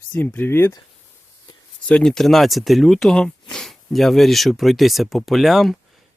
Всім привіт! Сьогодні 13 лютого. Я вирішив пройтися по полям.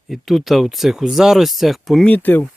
І тут у цих заростях помітив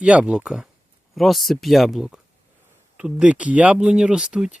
яблука. Розсип яблук. Тут дикі яблуні ростуть.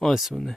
Ось вони.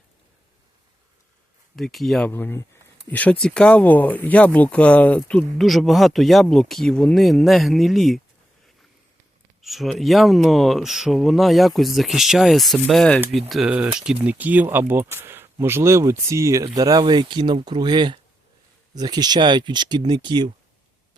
Дикі яблуні. І що цікаво, яблука, тут дуже багато яблук і вони не гнилі. Що явно, що вона якось захищає себе від е, шкідників, або, можливо, ці дерева, які навкруги захищають від шкідників.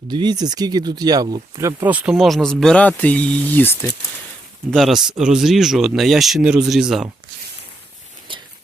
Подивіться, скільки тут яблук. Просто можна збирати і їсти. Зараз розріжу одне, я ще не розрізав.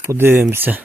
Подивимося.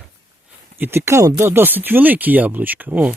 І така досить великі яблучка. О.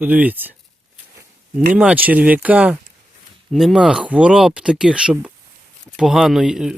Подивіться. Нема черв'яка, нема хвороб таких, щоб погано, е,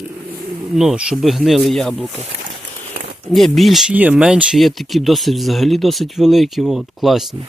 ну, щоб гнили яблука. Є більші, є менші, є такі досить взагалі досить великі, от, класні.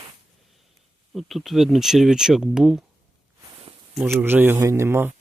Ну, тут видно черв'ячок був. Може вже його й нема.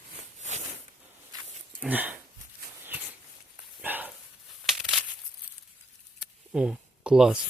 О, клас.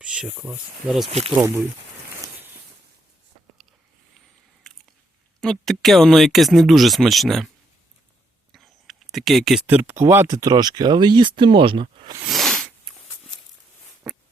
Ще клас. Зараз попробую. Ну, таке воно якесь не дуже смачне. Таке якесь терпкувате трошки, але їсти можна.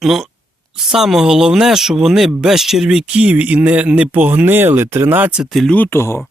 Ну, саме головне, що вони без черв'яків і не, не погнили 13 лютого.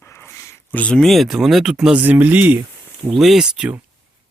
Розумієте, вони тут на землі, у листю.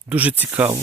Дуже цікаво.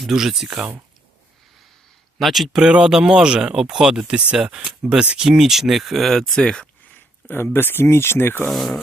Дуже цікаво. Значить, природа може обходитися без хімічних е, цих, без хімічних е,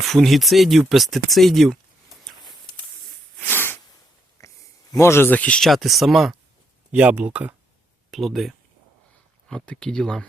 фунгіцидів, пестицидів. Може захищати сама яблука, плоди. От такі діла.